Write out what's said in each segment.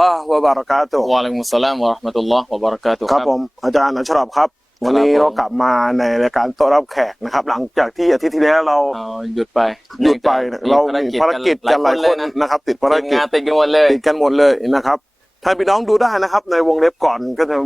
ลอฮ์วะบารากาตุฮ์วะอะลัยกุมุสสลามวะเราะห์มะตุลลอฮ์วะบะเราะกาตุฮ์ครับผมอาจารย์อัชรอบครับ วันนี้ผมเรากลับมาในรายการโต้อนรับแขกนะครับ หลังจากที่อาทิตย์ที่แล้วเราเอาหยุดไปหยุดไปเรามีภารกิจกันหลายคนเลยนะนะครับ ติดภารทีมกิจงานติดกันหมดเลยติดกันหมดเลยนะครับท่านพี่น้องดูได้นะครับ ในวงเล็บก่อนก็จะ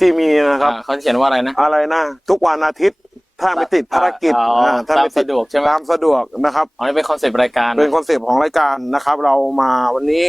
ที่มีนะครับอ่าเขาเขียนว่าอะไรนะ อะไรนะ ทุกวันอาทิตย์ถ้าไม่ติดภารกิจอ๋ออ่าถ้าไม่ติตามสะดวกใช่ไหมตามสะดวกนะครับอันนี้เป็นคอนเซปต์รายการเป็นคอนเซปต์ของรายการนะครับ เรามาวันนี้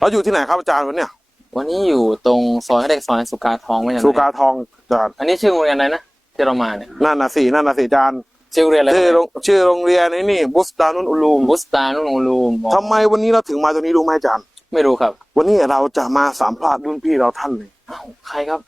เราอยู่ที่ไหนครับอาจารย์วันเนี้ยวันนี้อยู่ตรงซอยเขาเรียกซอยสุกาทองไม่ใช่ไหมสุกาทองอาจารย์อันนี้ชื่อโรงเรียนอะไรนะที่เรามาเนี่ยนั่นน่ะสี่นั่นน่ะสี่อาจารย์ชื่อโรงเรียนอะไรชื่อโรงชื่อโรงเรียนไอ้นี่บุสตานุนอุลูมบุสตานุนอูลูมอ๋อทำไมวันนี้เราถึงมาตรงนี้รู้ไหมอาจารย์ ไม่รู้ครับ วันนี้เราจะมาสัมภาษณ์รุ่นพี่เราท่านหนึ่งอ้าวใครครับ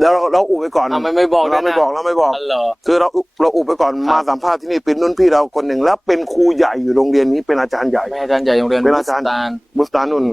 แล้วเราเราอุบไปก่อนอ้าวไม่ไม่บอกเราด้วยนะไม่บอกเราไม่บอกอ๋อเหรอ คือเราอุเราอุบไปก่อนครับ มาสัมภาษณ์ที่นี่เป็นรุ่นพี่เราคนหนึ่งแล้วเป็นครูใหญ่อยู่โรงเรียนนี้เป็นอาจารย์ใหญ่ไม่อาจารย์ใหญ่โรงเรียนเป็นบุอาสจารย์ตานบุสตานุน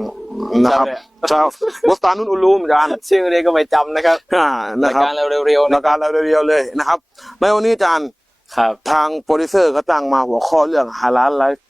นะครับชาวเนี่ยชาวบุสตานุนอุลูมอาจารย์ชื่อเรียนก็ไม่จำนะครับอ่านะรายครับการเร็วๆในนะการเราเรียวๆเลยนะครับในวันนี้อาจารย์ ครับ ทางโปรดิวเซอร์เขาตั้งมาหัวข้อเรื่องฮาลาลไลฟ์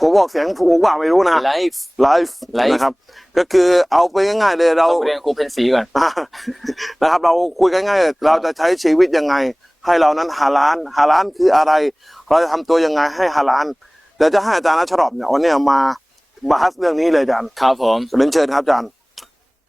ผมบอกเสียงผูกว่าไม่รู้นะไลฟ์ไลฟ์ไลฟ์นะครับ ก็คือเอาไปง่ายๆเลยเราเราเรียนครูเพนสีก่อนนะครับ เราคุยกันง่ายๆเราจะใช้ชีวิตยังไง ให้เรานั้นฮาลานฮาลานคืออะไร เราจะทำตัวยังไงให้ฮาลานเดี๋ยวจะให้อาจารย์นัชรอบเนี่ยวันเนี้ยมาบาสเรื่องนี้เลยอาจารย์ครับผมเรียนเชิญครับอาจารย์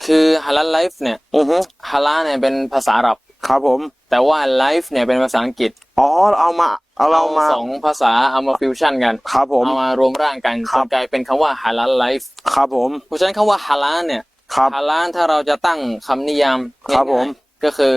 คือฮาลาลไลฟ์เนี่ยอือฮึฮาลาเนี่ยเป็นภาษาอาหรับครับผม แต่ว่าไลฟ์เนี่ยเป็นภาษาอังกฤษอ๋อเอามาเอาเรามาสองภาษาเอามาฟิวชั่นกันครับผมเอามารวมร่างกันครัจบนกลายเป็นคำว่าฮาลาลไลฟ์ครับผมเพราะฉะนั้นคำว่าฮาลาลเนี่ยครับฮาลาลถ้าเราจะตั้งคำนิยามครับผมง่ายๆก็คือ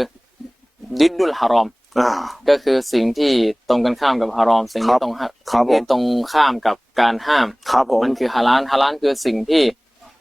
ดิดดุลฮารอมอ่าก็คือสิ่งที่ตรงกันข้ามกับฮารอม สิ่งครัที่บตรงห้าครับสิ่งที่ผมตรงข้ามกับการห้ามครับผมมันคือฮาลาลฮาลาลคือสิ่งที่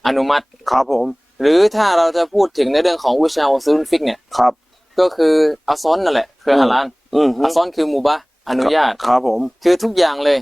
อนุมัติครับผม หรือถ้าเราจะพูดถึงในเรื่องของวิชาอุซูลฟิกเนี่ยครับ ก็คืออัซอนนั่นแหละคือมฮาลาลอืมฮึอัซอนคือมูบะห์อนุญาตครับผม คือทุกอย่างเลย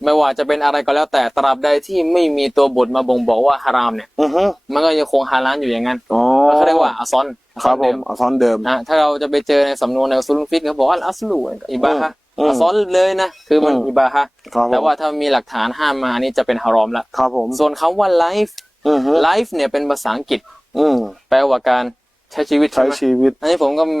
ไม่ว่าจะเป็นอะไรก็แล้วแต่ตราบใดที่ไม่มีตัวบทมาบ่งบอกว่าฮารามเนี่ยอือฮึมันก็ยังคงฮาลาลอยู่อย่างนั้นอ๋อเขาเรียกว่าอัซอนอัซคอรันบผเดิมมอัซอนเดิมนะถ้าเราจะไปเจอในสำนวนในอุซูลุลฟิกเขาบอกว่าอัสลูอิบาฮะอืมอัซอนเลยนะคือมันอืมอิบาฮะครับผมแต่ว่าถ้ามีหลักฐานห้ามมาอันนี้จะเป็นฮารอมละครับผมส่วนคำว่าไลฟ์อือฮึไลฟ์เนี่ยเป็นภาษาอังกฤษอืมแปลว่าการ ใช้ชีวิตใช้ใช่ไหมชีวิต อันนี้ผมก็ไ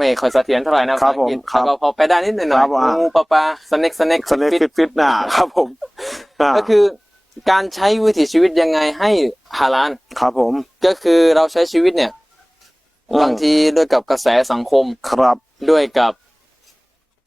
ม่ค่อยเสถียรเท่าไหร่นะครัภาบษาอังกฤษผมครับแต่ก็พอไปได้นิดหน่อยครับว่างูปลาปลาสเน็กสเน็กสเน็กฟิตฟิตน่ะครับผมอ่าก็คือ การใช้วิถีชีวิตยังไงให้ฮาลาลครับผมก็คือเราใช้ชีวิตเนี่ยอืมบางทีด้วยกับกระแสสังคมครับด้วยกับ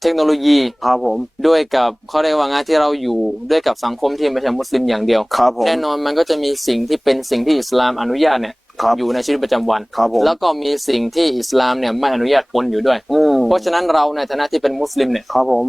เทคโนโลยี ครับผมด้วยกับเขาเรียกว่างานที่เราอยู่ด้วยกับสังคมที่ไม่ใช่มุสลิมอย่างเดียว ครับผมแน่นอนมันก็จะมีสิ่งที่เป็นสิ่งที่อิสลามอนุญาตเนี่ย ครับอยู่ในชีวิตประจำวัน ครับผม แล้วก็มีสิ่งที่อิสลามเนี่ยไม่อนุญาตปนอยู่ด้วยอืมเพราะฉะนั้นเราในฐานะที่เป็นมุสลิมเนี่ย ครับผม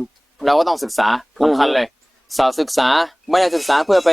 เราก็ต้องศึกษาอือฮึสำคัญเลยสาวศึกษาไม่ได้ศึกษาเพื่อไป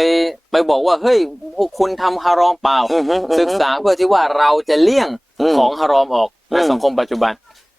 ไปบอกว่าเฮ้ยพวกคุณทำฮารอมเปล่าอือฮึอือฮึศึกษาเพื่อที่ว่าเราจะเลี่ยงอืมของฮารอมออกในอืมสังคมปัจจุบัน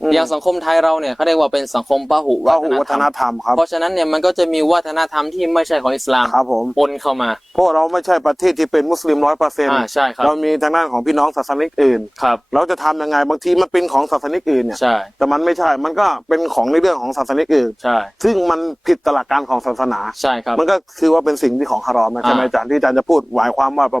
อืมอย่างสังคมไทยเราเนี่ยเขาเรียกว่าเป็นสังคมพหุว่าวัฒหูนวัธฒรรมนธรรมครับเพราะฉะนั้นเนี่ยมันก็จะมีวัฒนธรรมที่ไม่ใช่ของอิสลามครับผมปนเข้ามาเพราะเราไม่ใช่ประเทศที่เป็นมุสลิมร้อยเปอร์เซ็นต์อ่าใช่ครับเรามีทางด้านของพี่น้องศาสนิกอื่นครับเราจะทำยังไงบางทีมันเป็นของศาสนิกอื่นเนี่ยใช่แต่มันไม่ใช่มันก็เป็นของในเรื่องของศาสนิกอื่นใช่ซึ่งมันผิดตลาดการของศาสนาใช่ครับมันก็คือว่าเป็นสิ่งที่ของฮารอมนะใช่ไหมอ่าอาจารย์ที่อาจารย์จะพูดหมายความว่าปร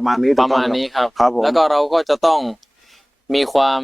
ะมาณนี้ปถูระกต้องมาณนี้ครับครับผมแล้วก็เราก็จะต้องมีความ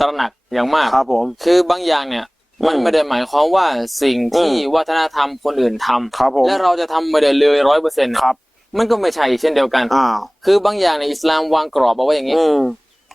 ตระหนักอย่างมาก ครับผม คือบางอย่างเนี่ย มันอืมไม่ได้หมายความว่าสิ่งที่อืมวัฒนธรรมคนอื่นทำครับผมและเราจะทำไม่ได้เลยร้อยเปอร์เซ็นต์ครับ มันก็ไม่ใช่เช่นเดียวกัน อ้าวคือบางอย่างในยอิสลามวางกรอบเอาไว้อย่างนี้ อืม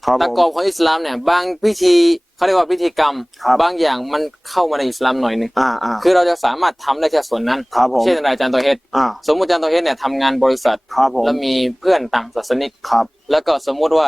ครับแต่ผมกรอบของอิสลามเนี่ย บางพิธีเขาเรียกว่าพิธีกรรม ครับ บางอย่างมันเข้ามาในอิสลามหน่อยหนึงอ่าอ่าคือเราจะสามารถทำได้แค่ส่วนนั้น ครับผมเช่นอะไรอาจารย์ตัวเฮดอ่าสมมุติอาจารย์ตัวเฮดเนี่ยทำงานบริษัท ครับผมแล้วมีเพื่อนต่างศาสนิก ครับ แล้วก็สมมุติว่า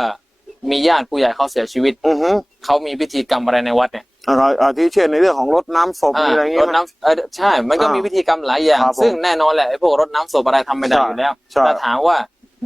มีญาติผู้ใหญ่เขาเสียชีวิตอือฮึเขามีพิธีกรรมอะไรในวัดเนี่ยอะไรอาที่เช่นในเรื่องของรดน้ำศพมีอะไรอย่างรงี้ดน้ำเออใช่ มันก็อ่ามีมีพิธีกรรมหลายอย่าง ครับผมซึ่งแน่นอนแหละไอ้พวกรดน้ำศพอะไรทำไม่ได้ใช่อยู่แล้วใช่ แต่ถามว่า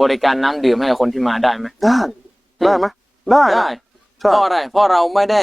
บริการน้ำดื่มให้กับคนที่มาได้ไหมได้ได้ไหมได้นะได้ ใช่ เพราะอะไร เพราะเราไม่ได้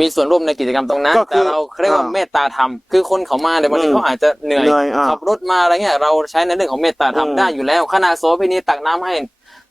มีส่วนร่วมในกิจกรรมตรงนั้น ก็คืแต่อเราเรียกว่าอ่าเมตตาธรรม คือคนเขามาเนี่ยบางทีอืมเขาอาจจะเหนื่อย เหนื่อยอ่าขับรถมาอะไรเงี้ย เราใช้ในเรื่องของเมตตาธรรมอืมได้อยู่แล้วขนาดโซพินีตักน้ำให้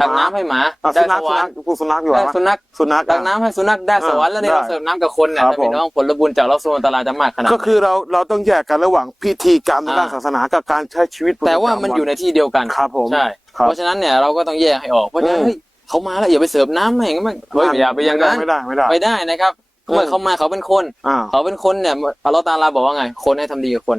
ตักน้ำให้หมาอะได้สุนัสขสุวรนัรขค์พวกสุนัขอยู่ได้ไหมสุนัขสุนัขตักอะน้ำให้สุนัขได้สวรรค์แล้วเนี่ยได้เราเสิร์ฟน้ำกับคนเนี่ยครับแต่พี่ผมน้องผลบุญจากเราสุนตราจะมากขนาดไหนก็คือเราเราต้องแยกกันระหว่างพิธีกรรมทางด้านอ่าศาสนากับการใช้ชีวิตประจำแต่ว่ามันอยู่ในที่เดียวกันครับผมใช่ครับ เพราะฉะนั้นเนี่ยเราก็ต้องแยกให้ออกเพราะฉะนั้นอืม เฮ้ยเขามาแล้วอย่าไปเสิร์ฟน้ำให้มันเฮ้ยอย่าไปอย่างนั้นไม่ได้ไม่ได้ไม่ได้นะครับอืมเมื่อเขามาเขาเป็นคน อ่าเขาเป็นคนเนี่ยอัลลอฮ์ตาลาบอกว่าไง คนให้ทำดีกับคน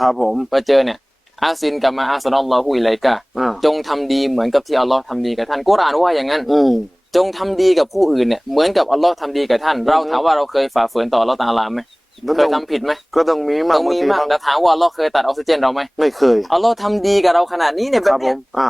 ครับผมพอเจอเนี่ย อาซินกับมาอาสนอลลอฮุอิไลกะอ่าจงทำดีเหมือนกับที่อัลลอฮ์ทำดีกับท่านกุรอานว่าอย่างนั้นอืมจงทำดีกับผู้อื่นเนี่ยเหมือนกับอัลลอฮ์ทำดีกับท่าน เราถามว่าเราเคยฝ่าฝืนต่ออัลลอฮ์ตาลาไหมก็เคต้ยองทำผิดไหมก็ต้องมีมากต้องมีบางทีมากบางแต่ถามว่าอัลลอฮ์เคยตัดออกซิเจนเราไหมไม่เคยอัลลอฮ์ทำดีกับเราขนาดนี้เนี่ยแบครับบผเนี้ยมอ่า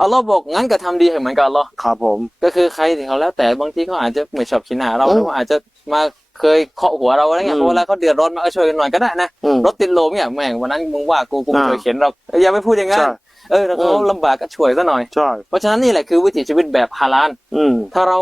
อัลลอฮ์บอกงั้นก็ทำดีให้เหมือนกับอัลลอฮ์ครับผม ก็คือใครที่เขาแล้วแต่บางทีเขาอาจจะไม่ชอบขี้หน้าเราอืมหรือว่าอาจจะมา เคยเคาะหัวเราอะไรเงี้ยอืมเพราะเวลาเขาเดือดร้อนมาก็ช่วยกันหน่อยก็ได้นะอืมรถติดลมเนี่ยแม่งวันนั้นมึงว่ากูกูไม่อ่าช่วยเข็นเราเอ้ยอย่าไปพูดอย่างนั้นใช่เออถ้าเขาอืมลำบากก็ช่วยซะหน่อยใช่เพราะฉะนั้นนี่แหละคือวิถีชีวิตแบบฮาลาลอืมถ้าเรา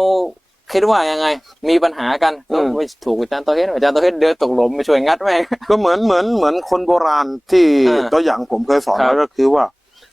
คิดว่ายังไง มีปัญหากันอืก็มไม่ถูกอาจารย์โตเฮดอาจารย์โตเฮดเดินตกหลุมไปช่วยงัดแม่งก็เหมือนเหมือนเหมือนคนโบราณที่อ่าตัวอย่างผมเคยสอนครับไว้ก็คือว่า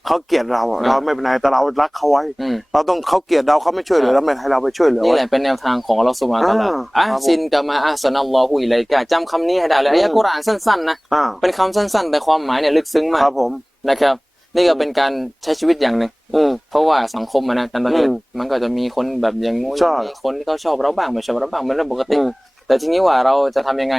เขาเกลียดเราอะอ่าเราไม่เป็นไรแต่เรารักเขาไว้ อืม เราต้องเขาเกลียดเราเขาไม่ช่วยเหลือครับเราไม่ให้เราไปช่วยเหลือนี่ไว้แหละเป็นแนวทางของอัลลอฮฺสุบฮานะฮูวะตะอาลาอ่าอะครับผมซินกามาอัสนัลลอฮุอิไลกะจำคำนี้ให้ได้เลยอืม อายะกุรอานสั้นๆนะอ่าเป็นคำสั้นๆ แต่ความหมายเนี่ยลึกซึ้งมากครับผม นะครับ นี่ก็เป็นการใช้ชีวิตอย่างหนึ่ง อืม เพราะว่าสังคมมันนะอาจารย์โตเฮดอืมมันก็จะมีคนแบบอย่างงู้นใช่มีคนที่เขาชอบเราบ้างไม่ชอบเราบ้างเป็นเรื่องปกติ อืมแต่ทีนี้ว่าเราจะทำยังไง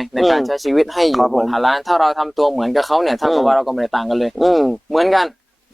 ในการอืมใช้ชีวิตให้อยู่ครับบผนมฮาลาลถ้าเราทำตัวเหมือนกับเขาเนี่ยเท่ากับอืมว่าเราก็ไม่ได้ต่างกันเลย อืม เหมือนกัน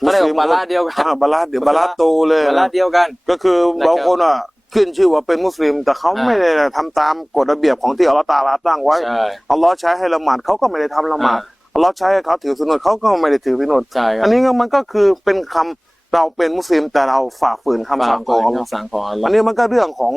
ก็เรียกว่าบาลาเดียวกันอ่าบาลาดเดี๋ยวบาลาดตูเลยบาลาเดียวกัน ก็คือนะครับบางคนอะขึ้นชื่อว่าเป็นมุสลิม แต่เขาอ่าไม่ได้ทำตามกฎระเบียบของที่อัลลอฮฺตาลาตั้งไว้ใช่อัลลอฮ์ใช้ให้ละหมาดเขาก็ไม่ได้ทำละหมาดอ่าอัลลอฮ์ใช้ให้เขาถือสุนนเขาก็ไม่ได้ถือสุนนใช่ครับอันนี้ก็มันก็คือเป็นคำเราเป็นมุสลิมแต่เราฝ่าฝืนคำสั่งของอัลลอฮ์คำสั่งของอัลลออัฮ์นนี้มันก็เรื่องของ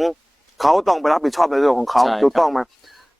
เขาต้องไปรับผิดชอบในเรื่องของเขาใช่ครับถูกต้องไหม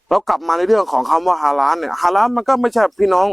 แล้วกลับมาในเรื่องของคำว่าฮาลาลเนี่ยฮาลาลมันก็ไม่ใช่พี่น้อง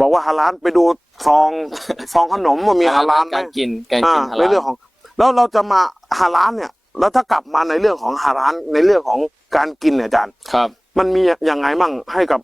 บอกว่าฮาลาลไปดูซองซองขนมว่ามีฮาลาลไหมการกินการอ่ากินฮาในลาลเรื่องของ แล้วเราจะมาฮาลาลเนี่ย แล้วถ้ากลับมาในเรื่องของฮาลาลในเรื่องของการกินเนี่ยอาจารย์ครับ มันมียังไงมั่งให้กับ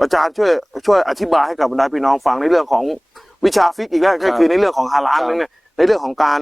อาจารย์ช่วยช่วยอธิบายให้กับบรรดาพี่น้องฟังในเรื่องของวิชาฟิกอีกแล้วก็คือในเรื่องของฮาลาลครับเนี่ยในเรื่องของการ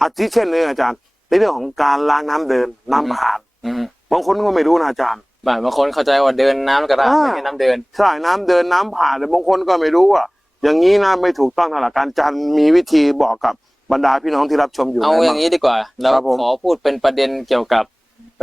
อาทิเช่นเลยอาจารย์ ในเรื่องของการล้างน้ำเดินน้ำผ่านอืมบางคนก็ไม่รู้นะอาจารย์บางบางคนเข้าใจว่าเดินน้ำแล้วก็ราดอ่าไม่ใช่น้ำเดิน ใช่น้ำเดินน้ำผ่านแต่บางคนก็ไม่รู้ว่าอย่างนี้นะไม่ถูกต้องทางหลักการอาจารย์มีวิธีบอกกับบรรดาพี่น้องที่รับชมอยู่เอาไหมอบ้าย่างนี้ดีกว่าแล้วครับผม ขอพูดเป็นประเด็นเกี่ยวกับ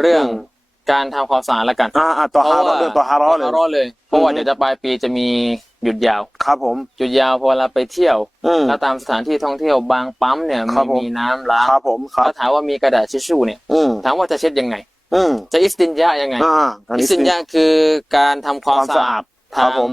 เรื่องอืมการทำความสะอาดละกันอ่าอ่าต่อฮารอเรื่องต่อฮารอเลยต่อเลย เพราะว่าอืมเดี๋ยวจะปลายปีจะมีหยุดยาว ครับผม หยุดยาวพอเวลาไปเที่ยวอืมแล้วตามสถานที่ท่องเที่ยวบางปั๊มเนี่ยครัไม่บผม มีน้ำล้างครับผมครับแล้วถามว่ามีกระดาษทิชชู่เนี่ย อืมถามว่าจะเช็ดยังไง อืมจะอิสตินยายังไงอ่าอันอินี้สตินยาคือการทำความความสะสะอาอาดดครับทางผม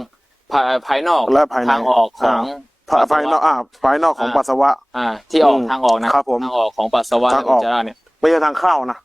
ภายภายนอกและภายในทางออกของภายภายนอกอ่าภายนอกของอ่าปัสสาวะ อ่า ที่ออกอืมทางออกนะครับผมทางออกของปัสสาวะทางออกอุจจาระเนี่ยไม่ใช่ทางเข้านะ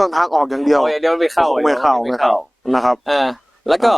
ต้องทางออกอย่างเดียวโอ้ยเดี๋ยวมันไม่เข้าไม่เข้าดี๋ยวไม่เข้านะครับเออแล้วก็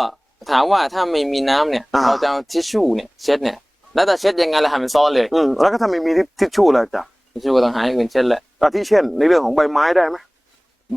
ถามว่าถ้าไม่มีน้ำเนี่ยอ่าเราจะเอาทิชชู่เนี่ยเช็ดเนี่ยแล้วจะเช็ดยังไงล่ะให้มันซ้อนเลยอืมแล้วก็ถ้าไม่มีทิชชู่เลยจ้ะทิชชู่ก็ต้องหาอย่างอื่นเช็ดแหละอาทิเช่นในเรื่องของใบไม้ได้ไหม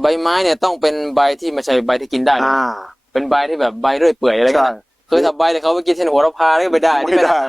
ใบไม้เนี่ยต้องเป็นใบที่ไม่ใช่ใบที่กินได้นะอ่า เป็นใบที่แบบใบเรื่อยเปื่อยอะไรใช่เงี้ยคือถ้าใบที่เขาไปกินเช่นโหัวระพานี่ไม่ได้นี่ไม่เป็นได้อาหาร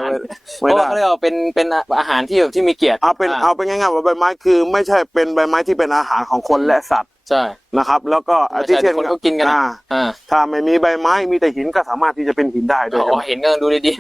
ไม่เพราะได้ว่าเขาเรียกว่าเป็นเป็นอาหารที่แบบที่มีเกียรติเอาเป็นเอาเป็นง่ายๆว่าใบไม้คือ ไม่ใช่เป็นใบไม้ที่เป็นอาหารของคนและสัตว์ ใช่ นะครับ แล้วก็อาไม่ทิใช่เช่นที่คนเขากินกันนะอ่าอ่าถ้าไม่มีใบไม้มีแต่หินก็สามารถที่จะเป็นหินได้ด้วยอ๋อเห็นก็ต้องดูดี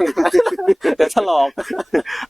ๆเดี๋ยวถลอก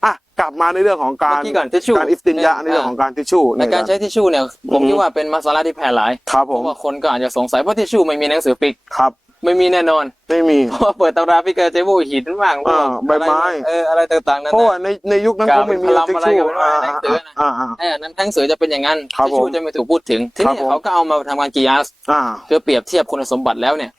อะกลับมาในเรื่องของการเมื่อกี้ก่อนทิชชู่การอิฟตินยะเนี่ยในเรื่องของการทิชชู่ในการใช้ทิชชู่เนี่ยผมอือฮึคิดว่าเป็นมาสาระที่แพร่หลายครับเพผมราะว่าคนก็อาจจะสงสัยเพราะทิชชู่ไม่มีหนังสือปิกครับ ไม่มีแน่นอน ไม่มี เพราะว่าเปิดตำราพิกาเจบูหินบ้างพวกอ่าใบไม้ เอออะไรต่างๆนั่นเพราะว่านะในในยุคนั้นกล่าก็วไม่มีเป็นพลังทิชอะไรชู่ก็ไม่รู้อ่าในหนังสือนะอ่าอ่า เออนั้นหนังสือจะเป็นอย่างนั้นครับทิชชู่ผมจะไม่ถูกพูดถึงทีครับนี้ผม เขาก็เอามาทำการกิยาสอ่าคือเปรียบเทียบคุณสมบัติแล้วเนี่ย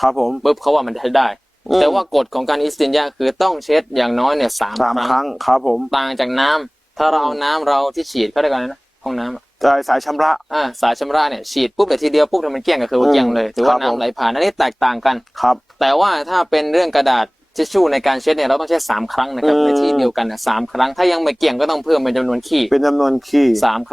ครับผม ปุ๊บเขาว่ามันใช้ได้ อืม แต่ว่ากฎของการอิสตินยาคือต้องเช็ดอย่างน้อยเนี่ยสามสามคครั้รั้งงครับผม ต่างจากน้ำถ้าเราเอาน้ำเราที่ฉีดเขาเรียกว่าอะไรนะห้องน้ำอะ สายสายชำระ อ่าสายชำระเนี่ยฉีดปุ๊บแต่ทีเดียวปุ๊บทำมันเกลี้ยงก็คือว่าอืมเกลี้ยงเลยถือว่าครับผมน้ำไหลผ่านอันนี้แตกต่างกันครับ แต่ว่าถ้าเป็นเรื่องกระดาษทิชชู่ในการเช็ดเนี่ยเราต้องใช้สามครั้งนะครับอืมในที่เดียวกันนะสามครั้งถ้ายังไม่เกลี่ยงก็ต้องเพิ่มเป็นจำนวนขี้เป็นจำนวนขี้สามค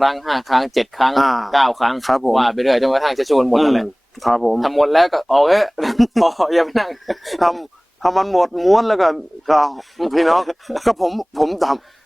รั้งห้าครั้งเจ็ดครั้งอ่าเก้าครั้งครับผมว่าไปเรื่อยจนกระทั่งทิชชู่มันหมดนั่นแหละอืมครับผมทำหมดแล้วก็ออกเอ้ยพออย่าไปนั่งทำทำมันหมดม้วนแล้วก็ก็พี่น้องก็ผมผมทำ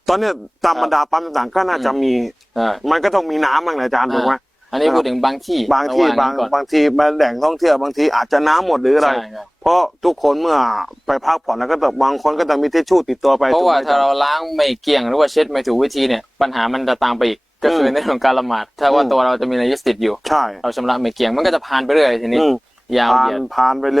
ตอนเนี้ยตามครับบรรดาปั๊มต่างๆก็น่าจะมี อ่ามันก็ต้องมีน้ำบ้างแหละอาจารย์อ่าถูกไหมอันนี้พูดถึงบางที่บางที่ระหว่บางนั้นก่อนบางทีมาแหล่งท่องเที่ยวบางทีอาจจะน้ำหมดหรืออะไร ใช่ครับเพราะทุกคนเมื่อไปพักผ่อนแล้วก็ต้องบางคนก็จะมีทิชชู่ติดตัวไปเพราะว่าถูกไหมถ้าเราล้างไม่เกลี่ยงหรือว่าเช็ดไม่ถูกวิธีเนี่ยปัญหามันจะตามไปอีกก็คือในเรื่องของการละหมาดถ้าว่าอืมตัวเราจะมีนายิสติดอยู่ ใช่เราชำระไม่เกี่ยงมันก็จะพานไปเรื่อยทีนี้ อืมยาวผ่าเหยียนดผ่านไปเล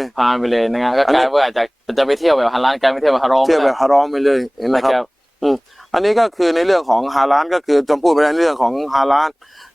ย พานไปเลยนะครับก็อันกนี้ลายว่าจะจะไปเที่ยวแบบฮาลาลกลายไปเที่ยวแบบฮารอมเที่ยวแบบฮารอมไปเลยเห็นไหมนะคครัรับ บ อืม อันนี้ก็คือในเรื่องของฮาลานก็คือจำพูดไปในเรื่องของฮาลาน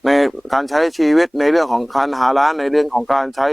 ในการใช้ชีวิตในเรื่องของการฮาลานในเรื่องของการใช้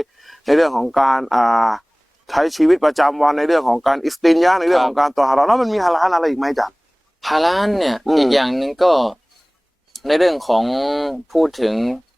ในเรื่องของการอ่าใช้ชีวิตประจำวันในเรื่องของการอิสตินยาในเรื่องของการต่อฮาลานแล้วมันมีฮาลานอะไรอีกไหมจ๊ะฮาลาลเนี่ยอืมอีกอย่างหนึ่งก็ในเรื่องของพูดถึง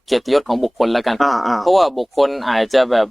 เกียรติยศของบุคคลแล้วกันอ่าอ่าเพราะว่าบุคคลอาจจะแบบ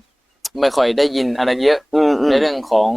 ไม่ค่อยได้ยินอะไรเยอะอืมอืมในเรื่องของ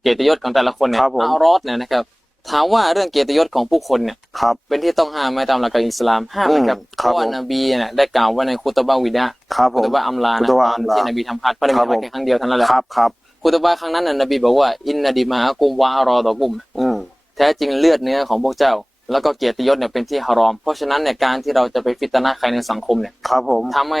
เกียรติยศของแต่ละคนเนี่ยครับผมอัลรอดเนี่ยนะครับ ถามว่าเรื่องเกียรติยศของผู้คนเนี่ยครับ เป็นที่ต้องห้ามไหมตามหลักการอิสลามห้ามนะครับอืมเพครับราะว่าผมนบีเนี่ยได้กล่าวไว้ในคุตบะวิดะครับผคุมตบะอัมลาคุนะตตบะออันมลาที่นบีทำฮัจญ์พระนบีครับผมทำแค่ครั้งเดียวเท่านั้นแหละครับครับคุตบะครั้งนั้นน่ะนบีบอกว่าอินนาดิมาอากุมวะอารอดอกุมอืมแท้จริงเลือดเนื้อของพวกเจ้า แล้วก็เกียรติยศเนี่ยเป็นที่ฮารอม เพราะฉะนั้นเนี่ยการที่เราจะไปฟิตนาใครในสังคมเนี่ยครับผมทำให้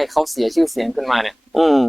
เขาเสียชื่อเสียงขึ้นมาเนี่ย อืม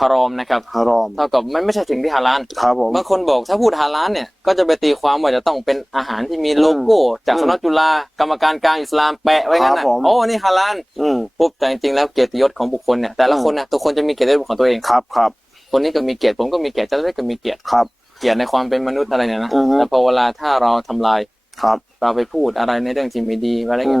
ฮารอมนะครับฮารอม เท่ากับมันไม่ใช่ถึงที่ฮาลาลครับผม บางคนบอกถ้าพูดฮาลาลเนี่ยก็จะไปตีความว่าจะต้องเป็นอาหารที่มีโลโก้ จากอืมสำนักจุฬากรรมการกลางอิสลามแปะไว้งั้นครันะบผม โอ้นี่ฮาลาลอืม ปุ๊บแต่จริงๆแล้วเกียรติยศของบุคคลเนี่ยแต่ละคนเนี่ยทุกคนจะมีเกียรติยศของตัวเอง ครับครับคนนี้ก็มีเกียรติผมก็มีเกียรติเจ้าเล็กก็มีเกียรติครับ เกียรติในความเป็นมนุษย์อะไรเนี่ยนะอือฮึ แต่พอเวลาถ้าเราทำลายครับ เราไปพูดอะไรในเรื่องที่ไม่ดีอะไรเงี้อ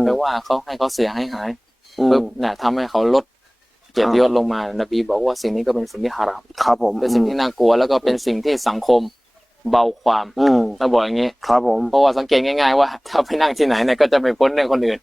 ืยม ไปว่าเขาให้เขาเสียให้หายอืมปุ๊บเนี่ยทำให้เขาลด เกียรติยศลงมานบีบอกว่าสิ่งนี้ก็เป็นสิ่งที่ฮารามครับผมเป็นสิ่งที่น่ากลัวแล้วก็เป็นสิ่งที่สังคมเบาความอืมเราบอกอย่างนี้ครับผมเพราะว่าสังเกตง่าย ๆ ว่าถ้าไปนั่งที่ไหนเนี่ยก็จะไปพ้นเรื่องคนอื่น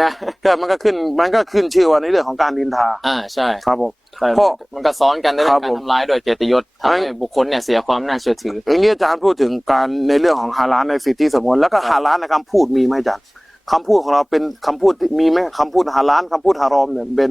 นะก็มันก็ขึ้นมันก็ขึ้นชื่อว่าในเรื่องของการดินทา อ่าใช่ครับผมแต่เพราะมันก็ซ้อนกันในเรื่ครัองบการผมทำร้ายโดยเกียรติยศทำไอ้ให้บุคคลเนี่ยเสียความน่าเชื่อถืออย่างนี้อาจารย์พูดถึงการในเรื่องของฮาลาลในสิทธิสมมติแล้วก็ครับฮาลาลในคำพูดมีไหมอาจารย์คำพูดของเราเป็นคำพูดที่มีไหมคำพูดฮาลาลคำพูดฮารอมเนี่ยเป็น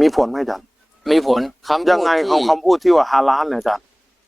มีผลไหมอาจารย์มีผลคำพูดยังไงของที่คำพูดที่ว่าฮาลาลเนี่ยอาจารย์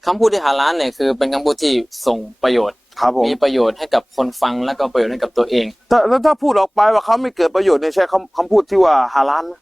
คำพูดที่ฮาลาลเนี่ยคือเป็นคำพูดที่ส่งประโยชน์ ครับผมมีประโยชน์ให้กับคนฟังแล้วก็ประโยชน์ให้กับตัวเอง แต่แล้วถ้าพูดออกไปว่าเขาไม่เกิดประโยชน์เนี่ยใช้คำคำพูดที่ว่าฮาลาลไหม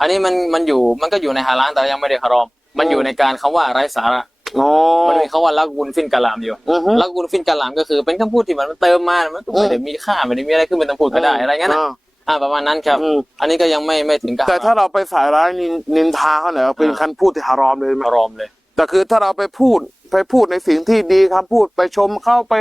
อันนี้มันมันอยู่มันก็อยู่ในฮาลาลแต่ยังไม่ได้ฮารอม มันอยู่ในการคำว่าไร้สาระ อ๋อ มันมีคำว่าลักบุญฟินกะลามอยู่อือฮึลักบุญฟินกะลามก็คือเป็นคำพูดที่มันเติมมามันก็ไม่ได้มีค่าไม่ได้มีอะไรขึ้นเป็นคำพูดก็ได้อะไรเงี้ยนะอ่า อ่าประมาณนั้นครับ อืม อันนี้ก็ยังไม่ไม่ถึงกับแต่ถ้าเราไปสายร้ายนินนินทาเขาเนี่ยเป็นคำพูดที่ฮารอมเลยไหมฮารอมเลย แต่คือถ้าเราไปพูดไปพูดในสิ่งที่ดีคำพูดไปชมเข้าไป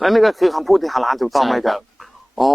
นั่นนี่ก็คือคำพูดที่ฮาลาลถูกต้องไหมใช่อาครัจารบย์อ๋อ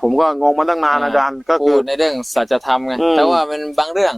ผมก็งงมาตั้งนานอาจารย์ก็พูคือดในเรื่องสัจธรรมไงอืม แต่ว่าเป็นบางเรื่อง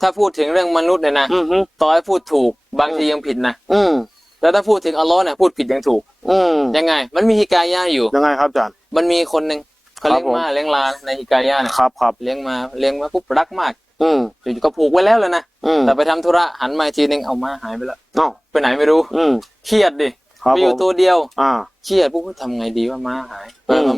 ถ้าพูดถึงเรื่องมนุษย์เนี่ยนะอืมฮึต่อให้พูดถูกบางทียังผิดนะอืมแล้วถ้าพูดถึงอัลลอฮ์เนี่ยพูดผิดยังถูกอืมยังไง มันมีฮิกายะห์อยู่ ยังไงครับอาจารย์ มันมีคนหนึ่ง เขาครับเลี้ยงผมมาเลี้ยงลาในฮิกายะห์เนี่ยครับครับเลี้ยงมาเลี้ยงมาปุ๊บรักมาก อืมอยู่ๆก็ผูกไว้แล้วเลยนะอืมแต่ไปทำธุระหันมาอีกทีนึงเอามาหายไปแล้วเอ้าไปไหนไม่รู้ อืมเครียดดิครับไปอผยู่มตัวเดียว อ่าเครียดปุ๊บทำไงดีว่ามาหายอืมมา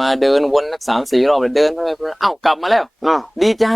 มาเดินวนนักสามสี่รอบเลยเดินไปไปเอ้ากลับมาแล้วอ่าดีใจ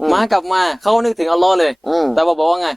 อืมมากลับมาเขานึกถึงอัลลอฮ์เลยอืมแต่บอกว่าไง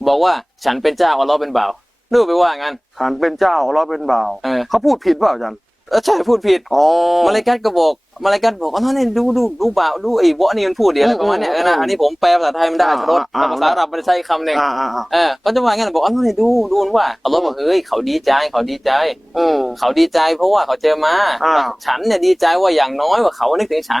บอกว่าฉันเป็นเจ้าอัลลอฮ์เป็นบ่าวดูไปว่างั้นขันเป็นเจ้าเราเป็นบ่าวเออเขาพูดผิดเปล่าอาจารย์ เออใช่พูดผิดอ๋อ มาเลกัดก็บอกมาเลกัดบอกอ๋อนี่ดูดูดูบ่าวดูไอ้วะนี่มันพูดเดียวอะไรประมาณเนี้ยเออนะอืมอันนี้ผมแปลภาษาไทยมันได้อ่าชรสอ่าแต่ภาษาอาหรับมันจะใช้คำหนึ่งอ่าอ่าอ่าเออเขาจะว่างั้นบอกอ๋อนี่ดูดูมันว่าอัลลอฮ์บอกเฮ้ยเขาดีใจเขาดีใจ อืม เขาดีใจเพราะว่าเขาเจอมาอ่า ฉันเนี่ยดีใจว่าอย่างน้อยว่าเขานึกถึงฉัน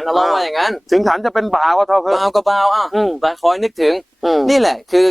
อัลลอฮ์ว่าอย่างนั้นถึงฉันจะเป็นบ่าวก็เท่าเถอะบ่าวก็บ่าวอะอืมแต่คอยนึกถึง อืม นี่แหละคือ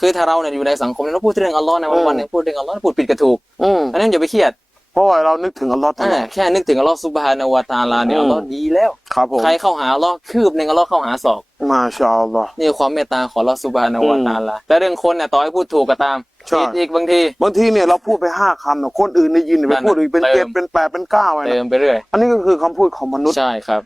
คือถ้าเราเนี่ยอยู่ในสังคมเราพูดเรื่องอัลลอฮ์ในวันอืมวันหนึงพูดเรื่องอัลลอฮ์พูดผิดก็ถูกอืม อันนั้นอย่าไปเครียด เพราะว่าเรานึกถึงอัลลอฮ์ตลออ่าดแค่นึกถึงอัลลอฮ์ซุบฮานะฮูวะตะอาลาเนี่ยอืมอัลลอฮ์ดีแล้วครับผมใครเข้าหาอัลลอฮ์คืบหนึ่งอัลลอฮ์เข้าหาศอกมาชาอัลลอฮ์นี่คือความเมตตาของอัลลอฮ์ซุบฮานะฮูวะตะอาลาแต่เรื่องคนเนี่ยต่อให้พูดถูกก็ตามใช่ผิดอีกบางทีบางทีเนี่ยเราพูดไปห้าคำเนี่ยคนอื่นได้ยินเนี่ยไปนั่นพูดอีกเป็นเติมเจ็ดเป็นแปดเป็นเก้าเลยเตินะมไปเรื่อยอันนี้ก็คือคำพูดของมนุษย์ใช่ครับ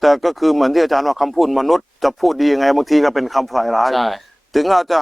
แต่ก็คือเหมือนที่อาจารย์ว่าคำพูดมนุษย์จะพูดดียังไงบางทีก็เป็นคำฝ่ายร้ายใช่ถึงเราจะ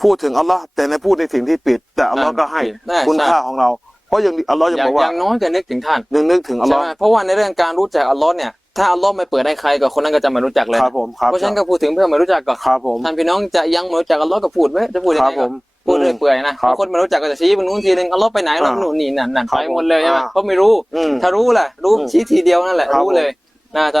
พูดถึงอัลลอฮ์แต่ในพูดในสิ่งที่ปิด แต่อัลลอฮ์ก็ให้ได้คุณใช่ค่าของเรา เพราะอย่างอัลลอฮ์อจะย่าบงอกอว่าย่างน้อยก็นึกถึงท่านนึกนึกถึงอัลลใช่อฮ์ไหมเพราะว่าในเรื่องการรู้จักอัลลอฮ์เนี่ยถ้าอัลลอฮ์ไม่เปิดให้ใครก็คนนั้นก็จะไม่รู้จักเลยครับผมครับเพราะฉะนั้นก็พูดถึงเพื่อไม่รู้จักก่อนครับผมท่านพี่น้องจะยังไม่รู้จักอัลลอฮ์ก็พูดไว้จะพูดยังคไงรับผก็ม พูดเรื่อยเปื่อยนะครับบางคนไม่รู้จักก็จะชี้ไปนู้นทีนึงอัลลอฮ์ไปไหนเราอ่าหนูนนี่นั่นนั่นครับไปหมดเลยใช่ไหมอ่า เพราะไม่รู้ อืม ถ้ารู้แหละรู้อืมชี้ทีเดียวนั่นแหละครับ รู้เลยนะอาจา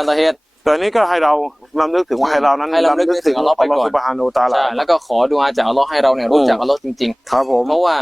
รย์ตาเฮด แต่นี้ก็ให้เราลำลึกถึงว่าให้เรานั้นให้เราลำลึกถึงนึกถึงอัอัลลลลออฮ์ฮ์ไปก่อนสุบฮานุตะอาลาใช่แล้วก็ขอดูอาจากอัลลอฮ์ให้เราเนี่ยรู้จักอัลลอฮ์จริงครับผมๆเพราะว่า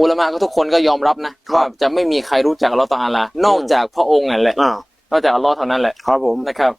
อุลามะก็ทุกคนก็ยอมรับนะครับว่าจะไม่มีใครรู้จักอัลลอฮ์ตะอาลานอกจากพระองค์นั่นแหละอ่านอกจากอัลลอฮ์เท่านั้นแหละครับผมนะครับ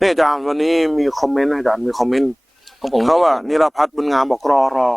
นี่อาจารย์วันนี้มีคอมเมนต์นะอาจารย์มีคอมเมนต์ของผมเขาว่านิรพัฒน์บุญงามบอกรอรอ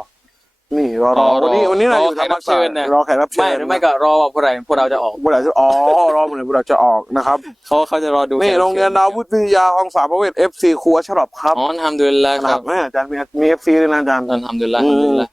นี่รอรอรอรอวันนี้วันนี้เรารออยู่แขธรกรมรับเชิศาสตญร์นะรอแขกรับเชิญไม่หรือไม่ก็รอว่าพวกเราพวกเราจะออกเมื่อไหร่จะอ๋อรอเมื่อไหร่เราจะออกนะครับเขาเขาจะรอดูนี่แขกโรงเรียนดาวพุทธวิทยาของสามประเวศเอฟซีครัวฉลอบครับอ๋อทำดูแลนะคครัรับบแม่อาจารย์มีมีเอฟซีด้วยนะอาจารย์ทำดูแลอืมทำดูแล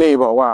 นี่บอกว่า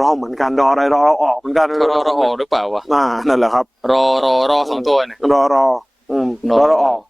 รอเหมือนกันรออะไรรอเราออกเหมือนกันเขารอเราออกหรือเปล่าวะอ่านั่นแหละครับ รอรอรอสองตัวเนี่ยรอรออืมรอเราออก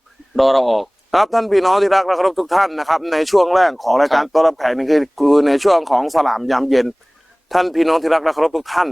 รอเราออกครับท่านพี่น้องที่รักและเคารพทุกท่านนะครับ ในช่วงแรกของรายการครับต้อนรับแขกนี่คือคือในช่วงของสลามยามเย็น ท่านพี่น้องที่รักและเคารพทุกท่าน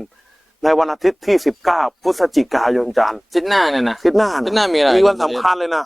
ในวันอาทิตย์ที่ 19 พฤศจิกายนจันทร์จิตหน้าเนี่ยนะอาทิตย์หน้าอาทิตย์หน้ามีอะไรมีวันสำคัญเลยนะ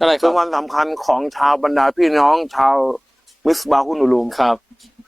อะไรคเป็รันบวันสำคัญของชาวบรรดาพี่น้องชาวมิสบาฮุนุลูมครับ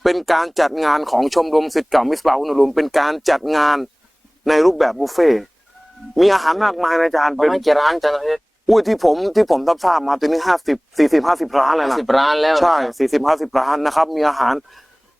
เป็นการจัดงานของชมรมสิทธิ์เก่ามิสบาฮุนุลูมเป็นการจัดงานในรูปแบบบุฟเฟ่ต์มีอาหารมากมายนะอาจารย์ ประเป็นมาณกี่ร้านจันทร์อุ้ยที่ผมที่ผมทราบมาตอนนี้ห้าสิบสี่สิบห้าสิบร้านเลยนะ สิบร้านแล้วใช่สี่สิบห้าสิบร้านนะครับ มีอาหาร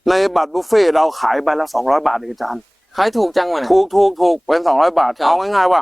ในบัตรบุฟเฟ่ต์เราขายใบละสองร้อยบาทเองอาจารย์ ขายถูกจังวะเนี่ย ถูกถูกถูกเป็นสองร้อยบาท ครับเอาง่ายๆว่า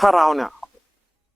ถ้าเราเนี่ย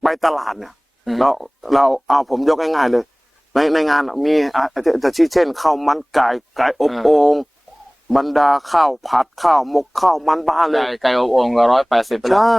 ไปตลาดเนี่ย อืม เราเราเอาผมยกง่ายๆเลย ในในงานมีอะจะจะชี้เช่นข้าวมันไก่ไก่อบโอ่งบรรดาข้าวผัดข้าวหมกข้าวมันบ้านเลยไก่ไก่อบโอ่งก็ร้อยแปดสิบไปแล้วใช่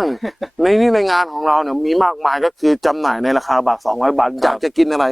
ในนี่ในงานของเราเนี่ยมีมากมายก็คือจำหน่ายในราคาบาทสองร้อยบาทอยากจะกินอะไร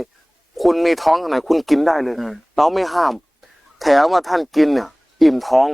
คุณมีท้องไหนคุณกินได้เลยอืมเราไม่ห้าม แถมว่าท่านกินเนี่ย อิ่มท้อง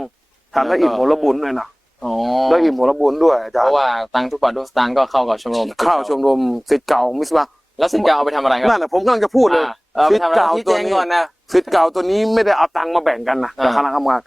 ทานได้แล้วก็อิ่มผลบุญเลยนะอ๋อได้อิ่มผลบุญด้วยอาจารเพย์ราะว่าตังค์ทุกบาททุกสตางค์ก็เข้ากับชมรมข้าวชมรมสิทธิ์เก่ามิสบาแล้วสินเกาเอาไปทำอะไรครันั่นแหละผมกำลังจะพูดเลยอ่า เอาไปสิททำธิ์อะไรเก่าที่ตัวแจ้งนี้ก่อนนะ สิทธิ์เก่าตัวนี้ไม่ได้เอาตังค์มาแบ่งกันนะกับอ่าคณะกรรมการ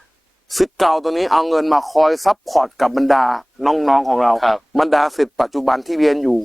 สิทธิ์เก่าตัวนี้เอาเงินมาคอยซัพพอร์ตกับบรรดาน้องๆของเรา ครับ บรรดาสิทธิ์ปัจจุบันที่เรียนอยู่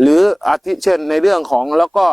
หรืออาทิเช่นในเรื่องของแล้วก็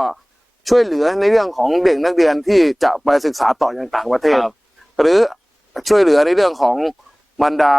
ช่วยเหลือในเรื่องของเด็กนักเรียนที่จะไปศึกษาต่ออย่างต่างประเทศ ครับ หรือช่วยเหลือในเรื่องของบรรดา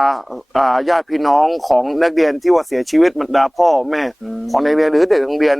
อ่าญาติพี่น้องของนักเรียนที่ว่าเสียชีวิตบรรดาพ่อแม่อืม ของนักเรียนหรือเด็กโรงเรียน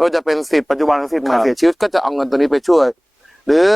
ไม่ว่าจะเป็นสิทธิ์ปัจจุบันหรือสิทธิ์ใหม่ครับ เสียชีวิตก็จะเอาเงินตัวนี้ไปช่วย หรือ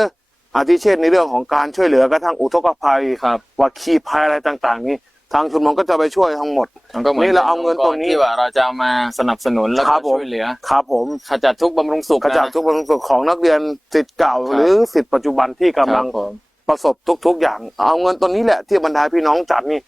อาทิเช่นในเรื่องของการช่วยเหลือกระทั่งอุทกภัยครับว่าคีภัยอะไรต่างๆ นี้ทางชนมก็จะไปช่วยทั้งหมด มันก็เหมือนนี่เราเอาเงินตรงนี้ที่ว่าเราจะเอามาสนับสนุนแล้วคก็รับผม ช่วยเหลือ ครับผม ขจัดทุกข์บำรุงสุขกระจายนะ ทุกบรรสุขของนักเรียนสิทธิ์เก่าครับ หรือสิทธิ์ปัจจุบันที่กำลังครับผมประสบทุก ๆ อย่าง เอาเงินตัวนี้แหละที่บรรดาพี่น้องจัดนี่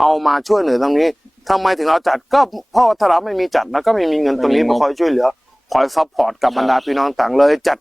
เอามาช่วยเหลือตรงนี้ทำไมถึงเราจัดก็เพราะว่าถ้าเราไม่มีจัดแล้วก็ไม่มีเงินตรงนี้ไม่มีมางบคอยช่วยเหลือ คอยซัพพอร์ตกับครับบรรดาพี่น้องต่างเลย จัด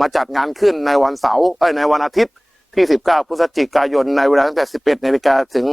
มาจัดงานขึ้นในวันเสาร์เอ้ยในวันอาทิตย์ที่ 19 พฤศจิกายนในเวลาตั้งแต่ 11นาฬิกาถึง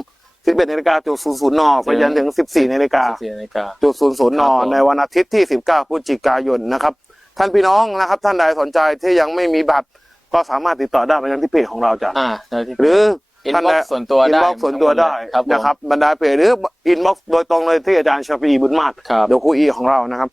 11นาฬิกาจุด00นไปจนถึง 14นาฬิกาสี่นาฬิกาจุดศูนย์ศูนย์นครับผมในวันอาทิตย์ที่ 19 พฤศจิกายนนะครับ ท่านพี่น้องนะครับ ท่านใดสนใจที่ยังไม่มีบัตรก็สามารถติดต่อได้ไปยังที่เพจของเราจ้ะอ่าเจ้าที่หรืออินท่านบ็ใดอกส่วนตัวอินได้บ็อกส่วนตัวได้ครับผมนะครับบรรดาเพจหรืออินบ็อกโดยตรงเลยที่อาจารย์ชาฟีบุญมาศครับเดี๋ยวครูอีของเรานะครับ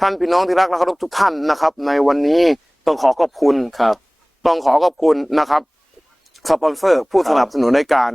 ท่านพี่น้องที่รักและเคารพทุกท่านนะครับ ในวันนี้ต้องขอขอบคุณครับ ต้องขอขอบคุณนะครับสปอนเซอร์ผู้ครับสนับสนุนในการ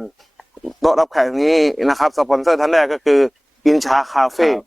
โต๊ะรับแขกนี้นะครับสปอนเซอร์ท่านแรกก็คืออินชาคาเฟ่ครับ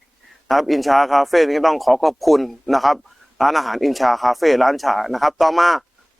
นะครับอินชาคาเฟ่นี้ต้องขอขอบคุณนะครับ ร้านอาหารอินชาคาเฟ่ร้านชานะครับ ต่อมา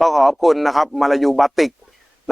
ต้องขอขอบคุณนะครับมาลายูบาติก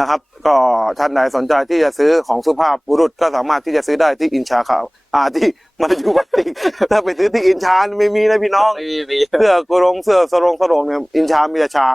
นะครับ ก็ท่านใดสนใจที่จะซื้อของสุภาพบุรุษก็สามารถที่จะซื้อได้ที่อินชาคาอ่าที่มาลายูบาติกถ้าไปซื้อที่อินชาไม่มีนะพี่น้องไม่มีมีเสื้อกรงเสื้อสรงสรงเนี่ยอินชามีแต่ชา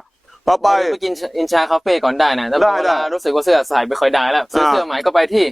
ต่อไปไปกินอินชาคาเฟ่ก่อนได้นะแต่ได้เวได้ลารู้สึกว่าเสื้อใส่ไม่ค่อยได้แล้วซื้ออ่าเสื้อใหม่ก็ไปที่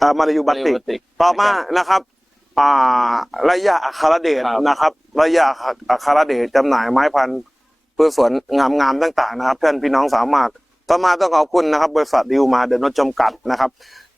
อ่ามาลายูบัตติก Batik ต่อมานะครับอ่าระยะอัครเดชครับนะครับ ระยะอัครเดชจำหน่ายไม้พันธุ์พืชสวนงามๆต่าง ๆ นะครับท่านพี่น้องสามารถ ต่อมาต้องขอบคุณนะครับ บริษัทดิวมาเดนนจำกัดนะครับ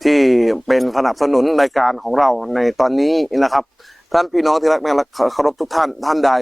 ที่เป็นสนับสนุนรายการของเราในตอนนี้นะครับ ท่านพี่น้องที่รักและเคารพทุกท่านท่านใด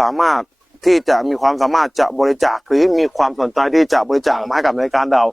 สามารถที่จะมีความสามารถจะบริจาคหรือมีความสนใจที่จะบริจาคมาให้กับรายการเรา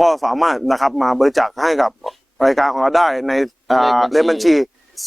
ก็สามารถนะครับมาบริจาคให้กับรายการของเราได้ในอ่าเลเลขขบับัญญชี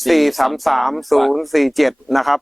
ชี 4 3 3 0 4 7 นะครับ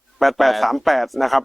8838 นะครับ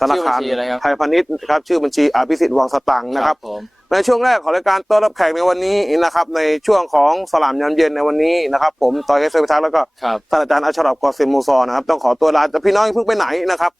ธนาคารชื่อบัญชีอะไรครับไทยพาณิชย์ครับ ชื่อบัญชีอภิสิทธิ์วังสตังค์นะครับผม ในช่วงแรกของรายการต้อนรับแขกในวันนี้นะครับในช่วงของสลามยามเย็นในวันนี้นะครับผมตอยเฮสเซอร์พิทักษ์แล้วก็ครับท่านอาจารย์อัชรบกอเซมมูซอนะครับต้องขอตัวลาแต่พี่น้องอย่าเพิ่งไปไหนนะครับ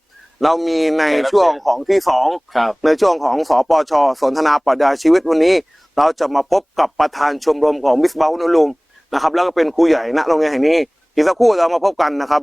เรามีในแขกรับเชิญช่วงของที่สองครับในช่วงของสปชสนทนาปรัชญาชีวิตวันนี้ เราจะมาพบกับประธานชมรมของมิสบาฮุนุลุมนะครับแล้วก็เป็นครูใหญ่ณโรงเรียนแห่งนี้อีกสักครู่เรามาพบกันนะครับ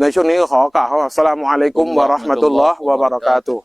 ในช่วงนี้ก็ขอกล่าวคำว่าอัสสลามุอะลัยกุมวะเราะห์มะตุลลอฮ์วะบะเราะกาตุฮ์